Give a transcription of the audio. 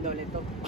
cuando le toca.